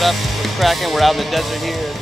second. We're out in the desert here.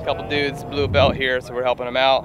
A couple dudes blew a belt here, so we're helping them out.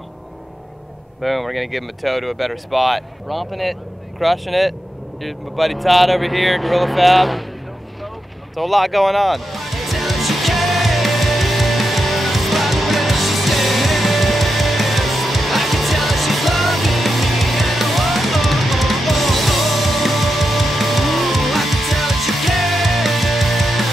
Boom, we're gonna give them a tow to a better spot. Romping it, crushing it. Here's my buddy Todd over here, Gorilla Fab. So a lot going on.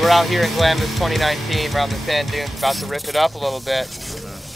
We're out here in Glamis 2019 around the sand dunes, about to rip it up a little bit.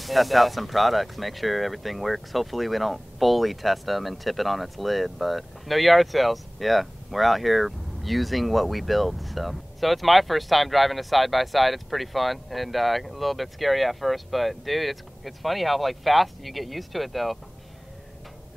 Test out some products, make sure everything works. Hopefully we don't fully test them and tip it on its lid, but No yard sales. yeah, we're out here using what we build, so. So it's my first time driving a side by side. It's pretty fun and uh, a little bit scary at first, but dude, it's it's funny how like fast you get used to it though.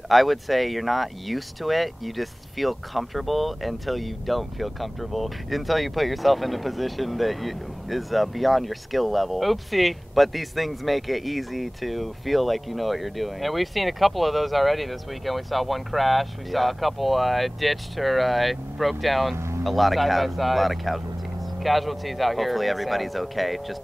I would say you're not used to it. You just feel comfortable until you don't feel comfortable. Until you put yourself in a position that you, is uh, beyond your skill level. Oopsie. But these things make it easy to feel like you know what you're doing. And we've seen a couple of those already this weekend. We saw one crash. We saw a couple uh, ditched or uh, broke down a lot of ca- a lot of casualties. casualties out here. Hopefully everybody's okay. Just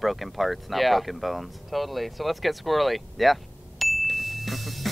broken parts, not Yeah. broken bones. Totally. So let's get squirrely. Yeah.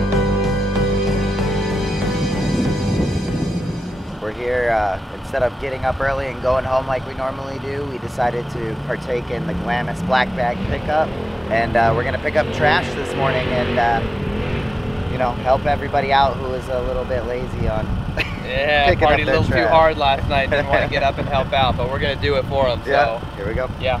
We're here, uh, instead of getting up early and going home like we normally do, we decided to partake in the Glamis Black Bag pickup. And uh, we're going to pick up trash this morning and, uh, you know, help everybody out who is a little bit lazy on Yeah, picking up partied a their little too hard last night. Didn't want to get up and help out, but we're gonna do it for them. So Yeah, here we go. yeah,